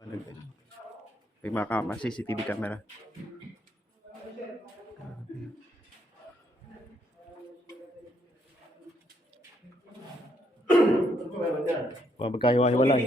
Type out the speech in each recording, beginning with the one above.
May mga kama, CCTV camera.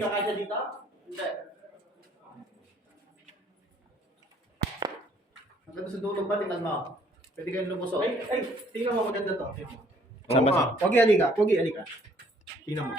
Ka kasya dito? Hindi. Hanggang sa dulo ba, tingnan mo. Pwede kayong lumusot. Ay, ay, tingnan mo maganda to. Sama sa... Pogi, alika. Pogi, alika. Tingnan mo.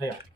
Ayan.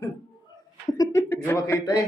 Hindi ko makita eh.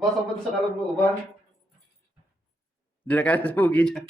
Basa pa sa kalooban. Di na kaya sa pugi dyan.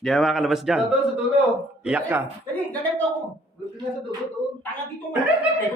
Di na makakalabas dyan. Sa dulo, sa dulo. Iyak ka. Dali, gaganto ako. Buti nga sa dulo, doon. Tanga dito nga.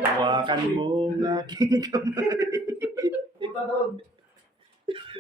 Hawakan mo ang aking kamay. Ito doon.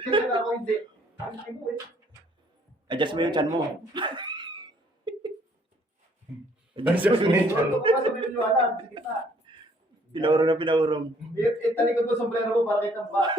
Kasi ako hindi. Ang mo eh. Adjust mo yung chan mo. Na. Pinaurong na pinaurong. Italikod mo sombrero mo para kita ba?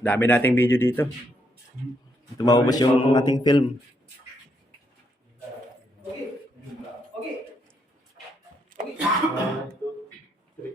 Dami nating video dito. Tumaubos yung ating film. Pogi. Pogi. Pogi. One, two, three.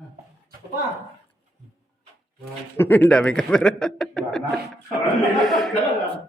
Pa. Daming camera. Wala